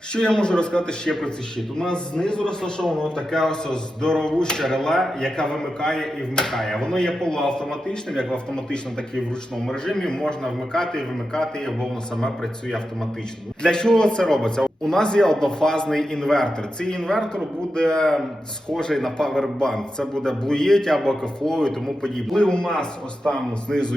Що я можу розказати ще про цей щит? У нас знизу розташовано таке ось здоровуще реле, яке вимикає і вмикає. Воно є полуавтоматичним, як в автоматичному, так і в ручному режимі. Можна вмикати і вимикати, або воно саме працює автоматично. Для чого це робиться? У нас є однофазний інвертор. Цей інвертор буде схожий на павербанк. Це буде Blue або Keflow і тому подібне. Коли у нас ось там знизу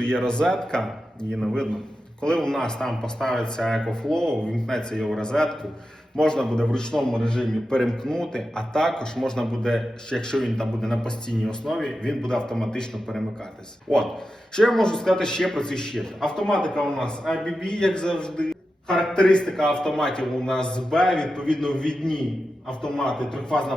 є розетка, її не видно. Коли у нас там поставиться EcoFlow, вімкнеться його розетку, можна буде в ручному режимі перемкнути, а також можна буде, якщо він там буде на постійній основі, він буде автоматично перемикатися. От, що я можу сказати ще про цей щит? Автоматика у нас ABB, як завжди. Характеристика автоматів у нас Б, відповідно, ввідні автомати, трьохфазна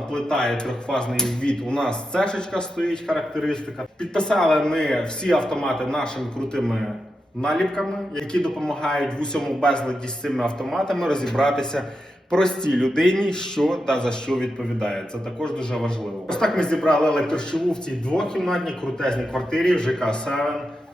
плита і трьохфазний ввід. У нас цешечка стоїть характеристика. Підписали ми всі автомати нашими крутими наліпками, які допомагають в усьому безладі з цими автоматами розібратися простій людині, що та за що відповідає. Це також дуже важливо. Ось так ми зібрали електрощову в цій двокімнатній крутезній квартирі в ЖК 7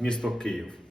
місто Київ.